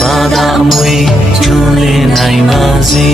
ဘာသာအမွေကျွလင်းနိုင်ပါစေ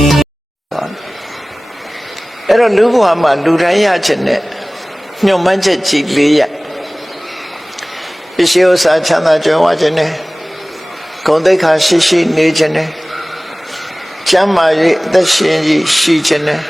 အဲ့တော့လူဘဝမှာလူတိုင်းရခြင်းနဲ့ညှို့မှန်းချက်ကြီး၄ရပစ္စည်းဥစ္စာချမ်းသာကြွယ်ဝခြင်းနဲ့ဂုဏ်သိက္ခာရှိရှိနေခြင်းနဲ့ကျမ်းမာရေးအသက်ရှင်ကြီးရှိခြင်းနဲ့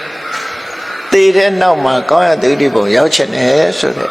တည်တဲ့နောက်မှာကောင်းရတဲ့ဒီပုံရောက်ခြင်းနဲ့ဆိုတဲ့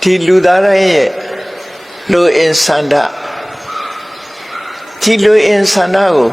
ဒီလူသားတိုင်းရဲ့လူအင်ဆန္ဒ ဒီလူအင်ဆန္ဒကို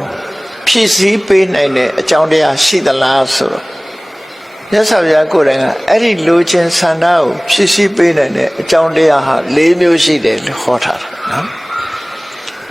ဖြည့်ဆည်းပေးနိုင်တဲ့အကြောင်းတရားရှိသလားဆိုတော့မြတ်စွာဘုရားကိုယ်တိုင်ကအဲ့ဒီလူချင်းဆန္ဒကိုဖြည့်ဆည်းပေးနိုင်တဲ့အကြောင်းတရားဟာ၄မျိုးရှိတယ်လို့ဟောထားတာနော်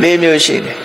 ၄မျိုးရှိတယ်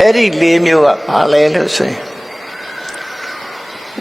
အဲ့ဒီ၄မျိုးကဘာလဲလို့ဆိုရင်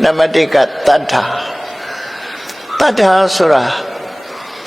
နံပါတ်1ကတတ္ထာတတ္ထာဆိုတာ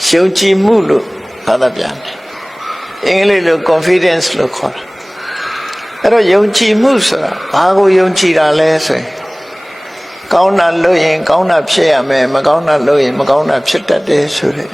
ယုံကြည်မှုလို့ဘာသာပြန်တယ်အင်္ဂလိပ်လို confidence လို့ခေါ်တာ အဲ့တော့ယုံကြည်မှုဆိုတာဘာကိုယုံကြည်တာလဲဆိုရင်ကောင်းတာလုပ်ရင် ကောင်းတာဖြစ်ရမယ်မကောင်းတာလုပ်ရင်မကောင်းတာဖြစ်တတ်တယ်ဆိုတဲ့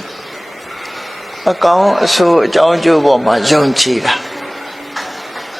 အကောင်းအဆိုးအကြောင်းအကျိုးပေါ်မှာယုံကြည်တာ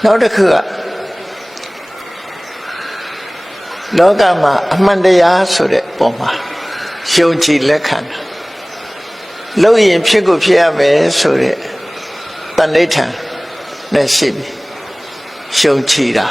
နောက်တစ်ခုကလောကမှာအမှန်တရားဆိုတဲ့ပုံမှာယုံကြည်လက်ခံတာလုပ်ရင်ဖြစ်ကိုဖြစ်ရမယ်ဆိုတဲ့တဏိဋ္ဌာန်နဲ့ရှိပြီ ရှုံချီတာ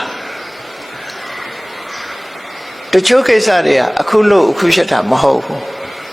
တချို့ကိစ္စတွေကအခုလို့အခုဖြစ်တာမဟုတ်ဘူး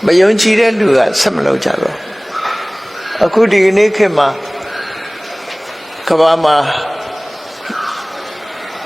မယုံကြည်တဲ့လူကဆက်မလုပ်ကြတော့အခုဒီနေ့ခေတ်မှာကဘာမှာ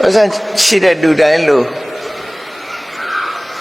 အစရှိတဲ့လူတိုင်းလို့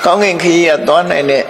ကောင်းကင်ခရီးကသွားနိုင်တဲ့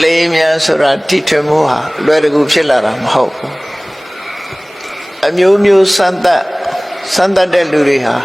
လေမြန်ဆိုတာတိထွင်မှုဟာလွယ်တကူဖြစ်လာတာမဟုတ်ဘူးအမျိုးမျိုးစမ်းသပ် စမ်းသပ်တဲ့လူတွေဟာ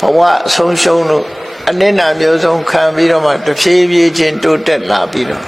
ဘဝဆုံးရှုံးလို့အနစ်နာမျိုးစုံခံပြီးတော့မှတဖြည်းဖြည်းချင်းတိုးတက်လာပြီးတော့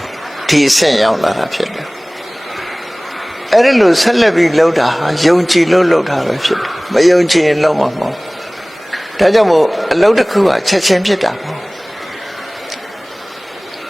ဒီအဆင့်ရောက်လာတာဖြစ်တယ်အဲ့ဒီလိုဆက်လက်ပြီးလှုပ်တာဟာယုံကြည်လို့လှုပ်တာပဲဖြစ်တယ်မယုံကြည်ရင်လှုပ်မှာမဟုတ်ဒါကြောင့်မို့အလုပ်တစ်ခုကချက်ချင်းဖြစ်တာမဟုတ်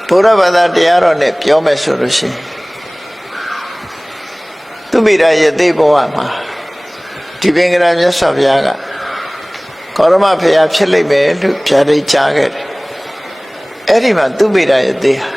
ဘုရားဘာသာတရားတော်နဲ့ပြောမယ်ဆိုလို့ရှိရင်သူမိရာယသိဘဝမှာ ဒီပင်ကရာမြတ်စွာဘုရားကကောရမဖေယဖြစ်လိမ့်မယ်လို့ဗျာဒိတ်ကြားခဲ့တယ်အဲ့ဒီမှာသူမိရာယသိဟာ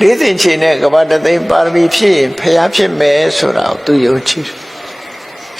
လေးသိင်ချေနဲ့ကဘာတသိန်းပါရမီဖြစ်ရင်ဖျားဖြစ်မယ်ဆိုတာကိုသူယုံကြည်တယ်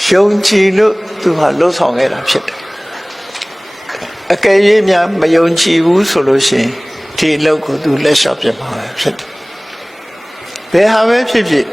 ။ယုံကြည်လို့သူဟာလှုပ်ဆောင်ခဲ့တာဖြစ်တယ်။အကယ်၍များမယုံကြည်ဘူးဆိုလို့ရှိရင်ဒီအလုပ်ကိုသူလက်လျှော့ပြမှာပဲဖြစ်တယ်။ဘယ်ဟာပဲဖြစ်ဖြစ်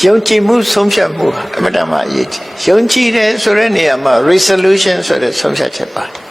ယုံကြည်မှုဆုံးဖြတ်မှုဟာအမတမအရေးကြီး။ယုံကြည်တယ်ဆိုတဲ့နေရာမှာ resolution ဆိုတဲ့ဆုံးဖြတ်ချက်ပါတယ်။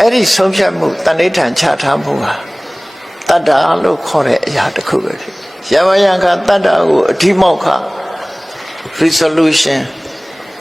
အဲ့ဒီဆုံးဖြတ်မှုတဏိဋ္ဌာန်ချထားမှုဟာတတ္တာလို့ခေါ်တဲ့အရာတစ်ခုပဲဖြစ်ရမယံခတတ္တာကိုအဓိမောက္ခ resolution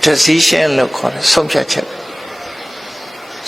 decision လို့ခေါ်တယ်ဆုံးဖြတ်ချက်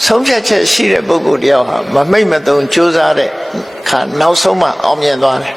ဆုံးဖြတ်ချက်ရှိတဲ့ပုဂ္ဂိုလ်တယောက်ဟာမမိတ်မသုံကြိုးစားတဲ့ခါနောက်ဆုံးမှအောင်မြင်သွားတယ်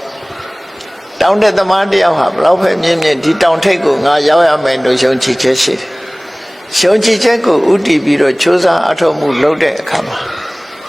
တောင်းတဲ့သမားတယောက်ဟာဘလောက်ပဲမြင့်မြင့်ဒီတောင်ထိပ်ကိုငါရောက်ရမယ်လို့ယုံကြည်ချက်ရှိတယ်ယုံကြည်ချက်ကိုဥတည်ပြီးတော့ကြိုးစားအထောက်မှုလုပ်တဲ့အခါမှာ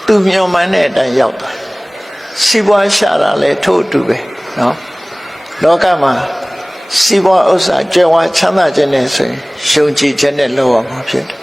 သူမျှော်မှန်းတဲ့အတိုင်းရောက်သွားစီးပွားရှာတာလဲထို့အတူပဲနော်လောကမှာစီးပွားဥစ္စာကြွယ်ဝချမ်းသာခြင်းနဲ့ဆိုရင်ယုံကြည်ချက်နဲ့လုပ်ရမှာဖြစ်တယ်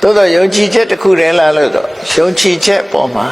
သို့တော့ယုံကြည်ချက်တစ်ခုတည်းလားလို့တော့ယုံကြည်ချက်ပေါ်မှာ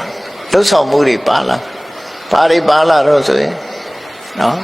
လှုပ်ဆောင်မှုတွေပါလာဘာတွေပါလာတော့ဆိုရင် နော်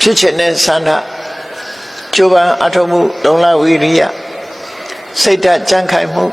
ဖြစ်ခြင်းနဲ့ဆန္ဒကျိုးပန်းအထုံးမှုလုံလဝိရိယစိတ်ဓာတ်ကြံ့ခိုင်မှု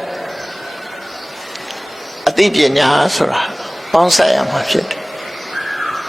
အသိပညာဆိုတာပေါင်းဆက်ရမှာဖြစ်တယ်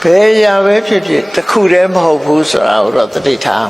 ဘယ်ရာပဲဖြစ်ဖြစ်တစ်ခုတည်းမဟုတ်ဘူးဆိုတာကိုတော့သတိထား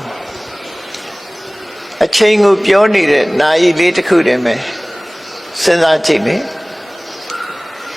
အချိန်ကိုပြောနေတဲ့နာယီလေးတစ်ခုတည်းပဲစဉ်းစားကြည့်လေ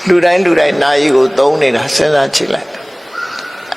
လူတိုင်းလူတိုင်းနာယီကိုသုံးနေတာစဉ်းစားကြည့်လိုက်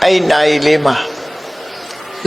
အဲ့နာယီလေးမှာ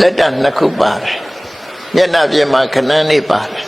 လက်တံနှစ်ခုပါတယ်မျက်နှာပြင်မှာခဏနေပါတယ်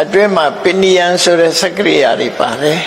အတွင်းမှာပင်နီယန်ဆိုတဲ့စက္ကရိယာတွေပါတယ်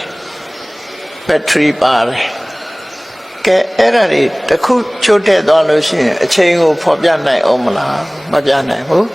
ဘက်ထရီပါတယ်ကဲအဲ့ဒါတွေတစ်ခုချိုးတဲ့သွားလို့ရှိရင်အချိန်ကိုဖော်ပြနိုင်အောင်မလားမပြနိုင်ဘူး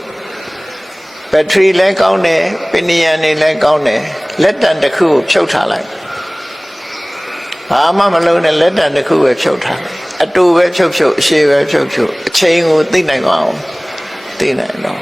ဘက်ထရီလည်းကောင်းတယ်ပင်နီယန်တွေလည်းကောင်းတယ်လက်တံတစ်ခုကိုဖြုတ်ထားလိုက် ဘာမှမလုံးနဲ့လက်တံတစ်ခုပဲဖြုတ်ထားလိုက်အတူပဲဖြုတ်ဖြုတ်အရှိပဲဖြုတ်ဖြုတ်အချိန်ကိုသိနိုင်ပါအောင်သိနိုင်တော့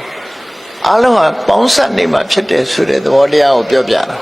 အလုံးဟာပေါင်းဆက်နေမှာဖြစ်တယ်ဆိုတဲ့သဘောတရားကိုပြောပြတာပါ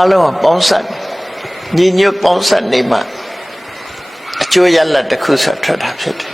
အလုံးဟာပေါင်းဆက်ညီညွတ်ပေါင်းဆက်နေမှာအကျိုးရလဒ်တစ်ခုဆိုထွက်တာဖြစ်တယ်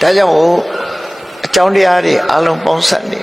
ဒါကြောင့်မို့အကြောင်းတရားတွေအလုံးပေါင်းဆက်နေ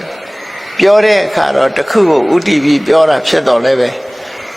ပြောတဲ့အခါတော့တစ်ခုကိုဥတည်ပြီးပြောတာဖြစ်တော့လည်းပဲ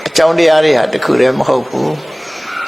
အကြောင်းတရားတွေဟာတစ်ခုတည်းမဟုတ်ဘူး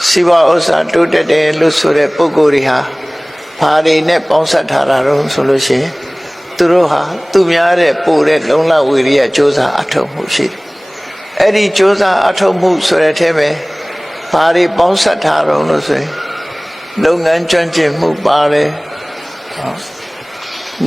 စီဝဥစ္စာတိုးတက်တယ်လို့ဆိုတဲ့ပုဂ္ဂိုလ်တွေဟာဘာတွေနဲ့ပေါင်းဆက်ထားတာတော့ဆိုလို့ရှိရင်သူတို့ဟာသူများတဲ့ပို့တဲ့လုံလဝီရိယစ조사အထောက်မှုရှိတယ်အဲ့ဒီစ조사အထောက်မှုဆိုတဲ့အထဲမှာဘာတွေပေါင်းဆက်ထားတော့လို့ဆိုရင်လုပ်ငန်းကျွမ်းကျင်မှုပါတယ်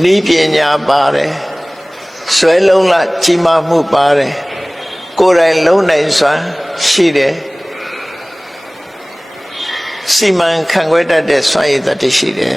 နီးပညာပါတယ်ဆွဲလုံးလကြီးမားမှုပါတယ်ကိုယ်တိုင်လုံးနိုင်စွမ်းရှိတယ် စီမံခန့်ခွဲတတ်တဲ့စွမ်းရည်တတ်တရှိတယ်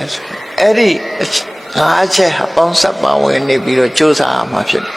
အဲ့ဒီငါးချက်အပေါင်းဆက်ပါဝင်နေပြီးတော့ကြိုးစားရမှာဖြစ်တယ်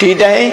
ဒီတိုင်း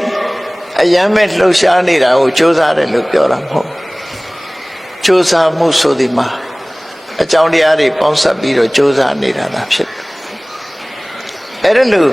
အယံမဲ့လှုပ်ရှားနေတာကိုကြိုးစားတယ်လို့ပြောတာမဟုတ်ကြိုးစားမှုဆိုဒီမှာအကြောင်းတရားတွေပေါင်းဆက်ပြီးတော့ကြိုးစားနေတာသာဖြစ်တယ်အဲ့ဒါလို့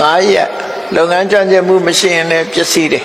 ငါးရက်လုပ်ငန်းကြံ့ကြံ့မှုမရှိရင်လည်းပျက်စီးတယ်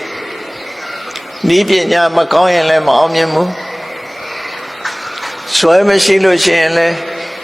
နီးပညာမကောင်းရင်လည်းမအောင်မြင်ဘူး ဆွဲမရှိလို့ရှိရင်လည်း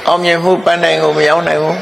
အောင်မြင်မှုပန်းနိုင်ကိုမရောက်နိုင်ဘူး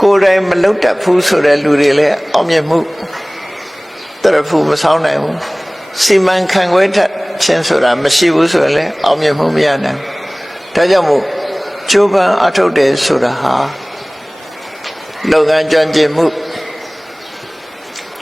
ကိုယ်တိုင်မလုတ်တတ်ဘူးဆိုတဲ့လူတွေလည်းအောင်မြင်မှုတရဖူမဆောင်နိုင်ဘူးစီမံခန့်ခွဲတတ်ခြင်းဆိုတာမရှိဘူးဆိုရင်လည်းအောင်မြင်မှုမရနိုင်ဘူးဒါကြောင့်မို့ကျိုးပန်းအထုတ်တယ်ဆိုတာဟာလုပ်ငန်းကြံ့ကျင်မှု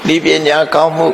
ဒီပညာကောင်းမှု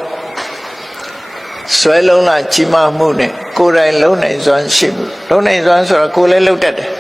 ဆွဲလုံးလာကြီးမားမှုနဲ့ကိုယ်တိုင်လုံနိုင်စွမ်းရှိမှုလုံနိုင်စွမ်းဆိုတာကိုယ်လည်းလုံတတ်တယ်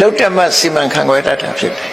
လုံတတ်မှစီမံခန့်ခွဲတတ်တာဖြစ်တယ်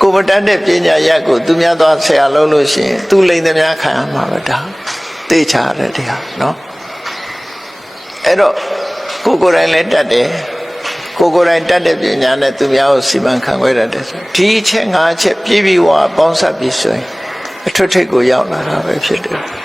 ကိုယ်မတတ်တဲ့ပညာရက်ကိုသူများသွားဆရာလုံးလို့ရှိရင်သူလိမ့်သမျှခံရမှာပဲဒါသိချရတယ်တရားနော်အဲ့တော့ကိုယ်ကိုယ်တိုင်လည်းတတ်တယ်ကိုယ်ကိုယ်တိုင်တတ်တဲ့ပညာနဲ့သူများကိုစီမံခန့်ခွဲတတ်တယ်ဆိုဒီအချက်ငါးချက်ပြည့်ပြီးဝါပေါင်းစပ်ပြီးဆိုရင်အထွတ်ထိပ်ကိုရောက်လာတာပဲဖြစ်တယ်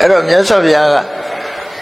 အဲ့တော့မြတ်စွာဘုရားက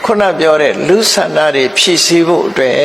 ခုနပြောတဲ့လူဆန္ဒတွေဖြည့်ဆည်းဖို့အတွက်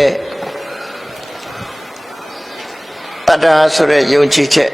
တတ္တာဆိုတဲ့ယုံကြည်ချက်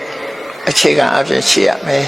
အခြေခံအဖြစ်ရှိရမယ်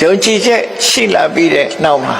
ယုံကြည်ချက်ရှိလာပြီးတဲ့နောက်မှာ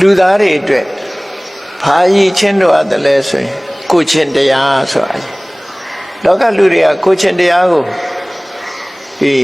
လူသားတွေအတွက်ဘာရည်ချင်းတို့အပ်တယ်လဲဆိုရင်ကိုချင်းတရားဆိုတာလောကလူတွေကကိုချင်းတရားကိုဒီ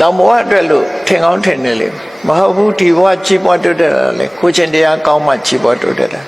နောက်ဘဝအတွက်လို့ထင်ကောင်းထင်နေလေမ ဟုတ်ဘူးဒီဘဝကြီးပွားတိုးတက်တာလေကိုချင်းတရားကောင်းမှကြီးပွားတိုးတက်တာ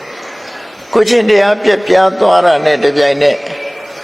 ကိုချင်းတရားပြက်ပြားသွားတာနဲ့တပြိုင်နက်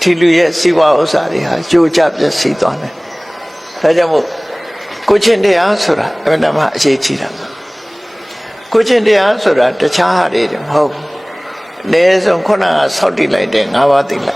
ဒီလူရဲ့စီးပွားဥစ္စာတွေဟာကြိုးကြပြက်စီးသွားတယ်ဒါကြောင့်မို့ကိုချင်းတရားဆိုတာအမှန်တမ်းအရေးကြီးတာကိုချင်းတရားဆိုတာတခြားဟာတွေမဟုတ်ဘူးအနည်းဆုံးခုနကဆောက်တည်လိုက်တဲ့၅ပါးသီလ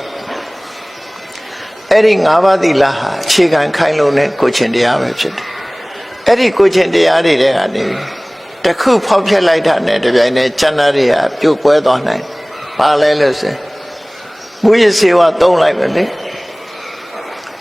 အဲ့ဒီ၅ပါးသီလဟာအခြေခံခိုင်လုံတဲ့ကိုချင်းတရားပဲဖြစ်တယ် အဲ့ဒီကိုချင်းတရားတွေတဲ့ကနေတခုဖောက်ဖျက်လိုက်တာနဲ့တပြိုင်နက်ကျန်တာတွေဟာပြုတ်ကွဲသွားနိုင်ပါလဲလို့ဆိုမူရစေဝသုံးလိုက်ပဲလေ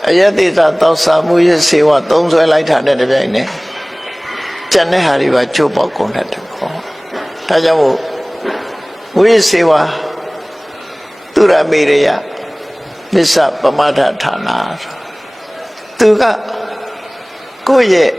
အယတိသာတောက်စာမူရစေဝသုံးဆွဲလိုက်တာနဲ့တပြိုင်နက်ကျန်တဲ့ဟာတွေပါချိုးပေါက်ကုန်တတ်တယ်ဟောဒါကြောင့်မို့ဝိစေဝသူရမေရယမစ္ဆပမဒဌာနာသူကကိုယ့်ရဲ့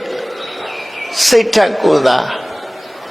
စိတ်ထက်ကိုယ်သာ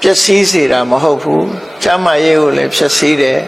ပျက်စီးစေတာမဟုတ်ဘူးကျမ်းမာရေးကိုလည်းပျက်စီးတယ်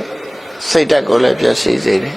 စိတ်ဓာတ်ကိုလည်းပျက်စီးစေတယ်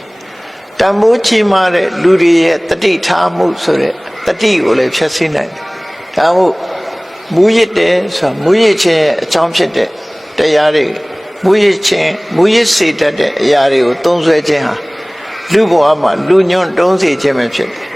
တန်ဖိုးချီးမားတဲ့လူတွေရဲ့တတိထားမှုဆိုတဲ့တတိကိုလည်းဖျက်ဆီးနိုင်တယ်ဒါမို့မူရစ်တယ်ဆိုမူရစ်ခြင်းရဲ့အကြောင်းဖြစ်တဲ့တရားတွေမူရစ်ခြင်းမူရစ်စေတတ်တဲ့အရာတွေကိုသုံးဆွဲခြင်းဟာလူဘဝမှာလူညွန့်တုံးစေခြင်းပဲဖြစ်တယ်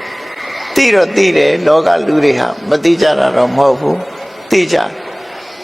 သိတော့သိတယ်လောကလူတွေဟာမသိကြတာတော့မဟုတ်ဘူး သိကြ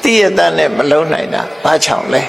သိရတဲ့နဲ့မလုံးနိုင်တာဘာချောင်လဲ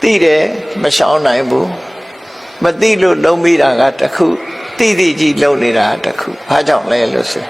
သိတယ်မရှောင်နိုင်ဘူးမသိလို့လုံးမိတာကတခုသိသိကြီးလုံးနေတာကတခုဘာကြောင့်လဲလို့ဆို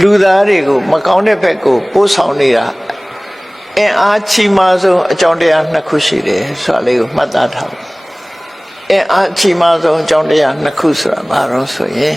လူသားတွေကိုမကောင်းတဲ့ဘက်ကိုပို့ဆောင်နေတာအင်အားချီးမားဆုံးအကြောင်းတရားနှစ်ခုရှိတယ်ဆိုတာလေးကိုမှတ်သားထားအင်အားချီးမားဆုံးအကြောင်းတရားနှစ်ခုဆိုတာဘာလို့ဆိုရင်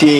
ဒီ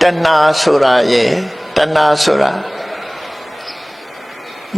တဏှာဆိုတာရဲ့တဏှာဆိုတာ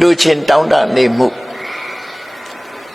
လူချင်းတောင်းတနေမှု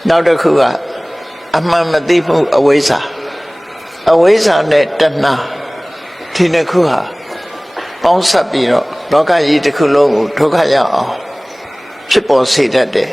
နောက်တစ်ခုကအမှန်မသိမှုအဝိဇ္ဇာအဝိဇ္ဇာနဲ့တဏှာဒီနှစ်ခုဟာပေါင်းစပ်ပြီးတော့လောကကြီးတစ်ခုလုံးကိုဒုက္ခရောက်အောင်ဖြစ်ပေါ်စေတတ်တယ်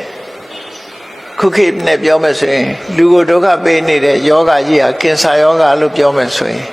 ခုခေတ်နဲ့ပြောမယ်ဆိုရင်လူကိုဒုက္ခပေးနေတဲ့ယောဂကြီးဟာကင်ဆာယောဂလို့ပြောမယ်ဆိုရင်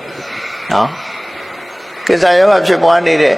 နော်ကင်ဆာယောဂဖြစ်ပွားနေတဲ့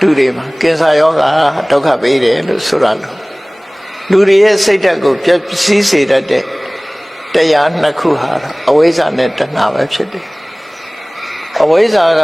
လူတွေမှာကင်ဆာယောဂဒုက္ခပေးတယ်လို့ဆိုတာလို့လူတွေရဲ့စိတ်ဓာတ်ကိုပျက်စီးစေတတ်တဲ့တရားနှစ်ခုဟာအဝိဇ္ဇာနဲ့တဏှာပဲဖြစ်တယ်အဝိဇ္ဇာက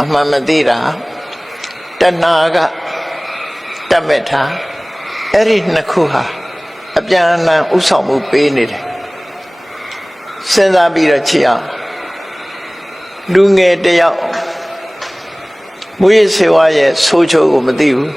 အမှန်မသိတာတဏှာကတတ်မဲ့တာအဲ့ဒီနှစ်ခုဟာ အပြန်အလှန်ဥဆောင်မှုပေးနေတယ်စဉ်းစားပြီးတော့ကြည့်အောင်လူငယ်တယောက်မူရစေဝါရဲ့ဆိုးချိုးကိုမသိဘူး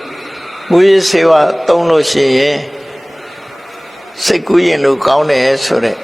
မူရစေဝါသုံးလို့ရှိရင်စိတ်ကူးရင်လို့ကောင်းတယ်ဆိုတဲ့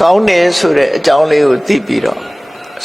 ကောင်းတယ်ဆိုတဲ့အကြောင်းလေးကိုသိပြီးတော့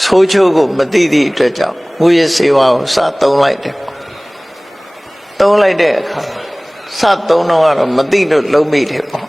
ဆိုးချိုးကိုမသိသည့်အတွက်ကြောင့်မူရစေဝါကိုစသုံးလိုက်တယ်သုံးလိုက်တဲ့အခါ စသုံးတော့ကတော့မသိလို့လုံးမိတယ်ပေါ့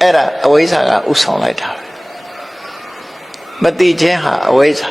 အဲ့ဒါအဝိဇ္ဇာကဥဆောင်လိုက်တာမသိခြင်းဟာအဝိဇ္ဇာ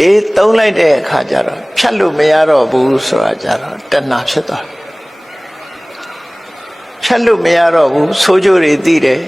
အေးသုံးလိုက်တဲ့အခါကျတော့ဖြတ်လို့မရတော့ဘူးဆိုတာကြတော့တဏှာဖြစ်သွားဖြတ်လို့မရတော့ဘူးဆိုးကြိုးတွေသိတယ်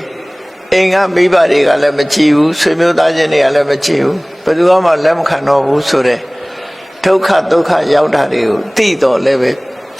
အိမ်ကမိဘတွေကလည်းမကြည့်ဘူးဆွေမျိုးသားချင်းတွေကလည်းမကြည့်ဘူးဘယ်သူမှလက်မခံတော့ဘူးဆိုတဲ့ဒုက္ခဒုက္ခရောက်တာတွေကိုသိတော့လည်းပဲ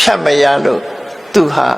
ဖြတ်မရလို့သူဟာ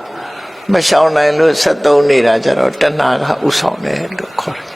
မရှောင်နိုင်လို့ဆက်သုံးနေတာကြတော့တဏှာကဥဆောင်တယ်လို့ခေါ်တယ်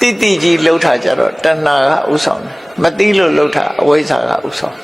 တိတိကြီးလှုပ်တာကြတော့တဏှာကဥဆောင်တယ်မသိလို့လှုပ်တာအဝိဇ္ဇာကဥဆောင်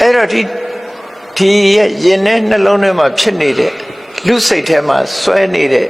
အဲ့တော့ဒီဒီရဲ့ရင်ထဲနှလုံးထဲမှာဖြစ်နေတဲ့လူစိတ်ထဲမှာစွဲနေတဲ့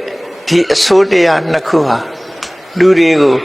ဒီအဆိုးတရားနှစ်ခုဟာလူတွေကို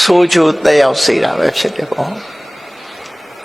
ဆိုးချိုးတက်ရောက်စေတာပဲဖြစ်တယ်ပေါ့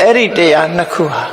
အဲ့ဒီတရားနှစ်ခုဟာ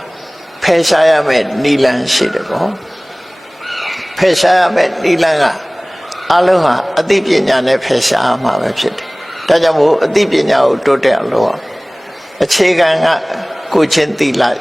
ဖယ်ရှားရမယ့်နိလန်ရှိတယ်ပေါ့ဖယ်ရှားရမယ့်နိလန်ကအလုံးဟာအသိပညာနဲ့ဖယ်ရှားမှာပဲဖြစ်တယ်ဒါကြောင့်မို့အသိပညာကိုတိုးတက်အောင်လုပ်အောင်အခြေခံကကိုချင်းတိလိုက်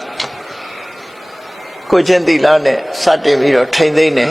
ကိုချင်းတိလာနဲ့စတင်ပြီးတော့ထိမ့်သိမ့်နေ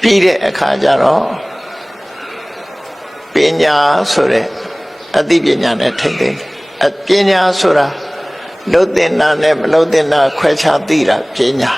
ပြီးတဲ့အခါကျတော့ပညာဆိုတဲ့အသိပညာနဲ့ထိမ့်သိမ့်အပညာဆိုတာ လှုပ်တင်တာနဲ့မလှုပ်တင်တာခွဲခြားသိတာပညာ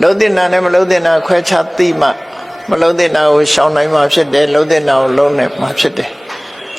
လှုပ်တင်တာနဲ့မလှုပ်တင်တာခွဲခြားသိမှမလှုပ်တင်တာကိုရှောင်နိုင်မှဖြစ်တယ်လှုပ်တင်တာကိုလုံးနိုင်မှဖြစ်တယ်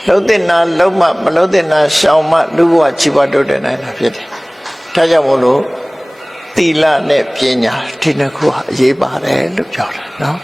လှုပ်တင်တာလုံးမှမလှုပ်တင်တာရှောင်မှလူဘဝជីវတိုးတက်နိုင်တာဖြစ်တယ်ဒါကြောင့်မို့လို့သီလနဲ့ပညာဒီနှစ်ခုဟာအရေးပါတယ်လို့ပြောတာနော်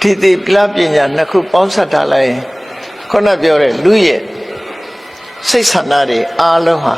ဒီသီလပညာနှစ်ခုပေါင်းစပ်ထားလိုက်ရင်ခုနပြောတဲ့လူရဲ့ စိတ်ဆန္ဒတွေအားလုံးဟာ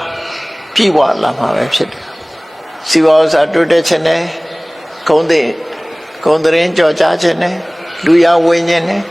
ပြည့်ဝလာမှာပဲဖြစ်တယ်။စီဝါဥစ္စာတိုးတက်ခြင်းနဲ့ဂုံတဲ့ဂုံတရင်ကြော်ကြားခြင်းနဲ့လူရဝင်းခြင်းနဲ့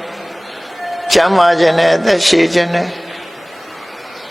ကျမ်းမာခြင်းနဲ့အသက်ရှည်ခြင်းနဲ့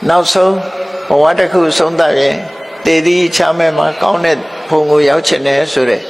နောက်ဆုံးဘဝတစ်ခုဆုံးသတ်ရင်တည်တည်ချမဲ့မှာကောင်းတဲ့ဘုံကိုရောက်ခြင်းနဲ့ဆိုတဲ့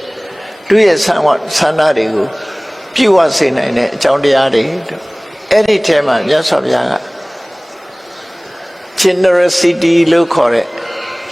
လူရဲ့ဆန္ဒဆန္ဒတွေကိုပြည့်ဝစေနိုင်တဲ့အကြောင်းတရားတွေအဲ့ဒီထဲမှာမြတ်စွာဘုရားက generosity လို့ခေါ်တဲ့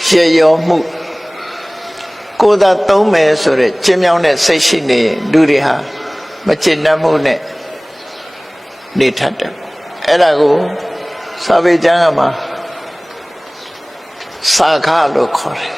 ရေရောမှုကိုယ်သာသုံးမယ်ဆိုတဲ့ကျင်းမြောင်းတဲ့စိတ်ရှိနေလူတွေဟာမကျင့်တတ်မှုနဲ့နေထတ်တယ်အဲ့ဒါကိုစာပေကျမ်းကမှာစာခလို့ခေါ်တယ်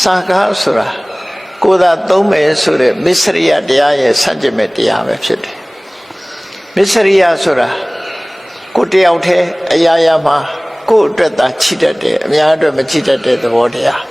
စာခဆိုတာကိုယ်သာသုံးမယ်ဆိုတဲ့မစ္စရိယတရားရဲ့ဆန့်ကျင်မဲ့တရားပဲဖြစ်တယ်မစ္စရိယဆိုတာကိုယ်တယောက်တည်းအရာရာမှာ ကိုယ့်အတွက်သာချစ်တတ်တယ်အများအတွက်မချစ်တတ်တဲ့သဘောတရား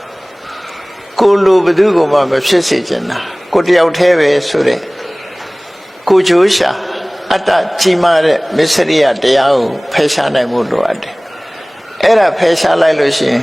ကိုလိုဘသူကမှမဖြစ်စေချင်တာကိုတယောက်တည်းပဲဆိုတဲ့ကိုချိုးရှာအတ္တကြီးမားတဲ့မစ္စရိယတရားကိုဖယ်ရှားနိုင်မှုလိုအပ်တယ်အဲ့ဒါဖယ်ရှားလိုက်လို့ရှိရင်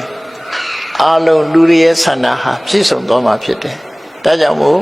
အာလုံးလူတွေရဲ့ဆန္ဒဟာပြည့်စုံသွားမှာဖြစ်တယ်ဒါကြောင့်မို့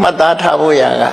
မှတ်သားထားဖို့ရက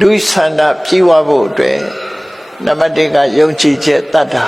လူဆန္ဒပြည့်ဝဖို့အတွက်နံပါတ်1ကယုံကြည်ချက်တတ်တာ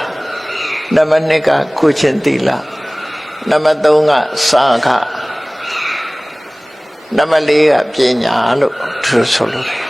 နံပါတ်2ကကိုချင်းတိလနံပါတ်3ကစာခနံပါတ်4ကပညာလို့သူဆိုလို့တယ်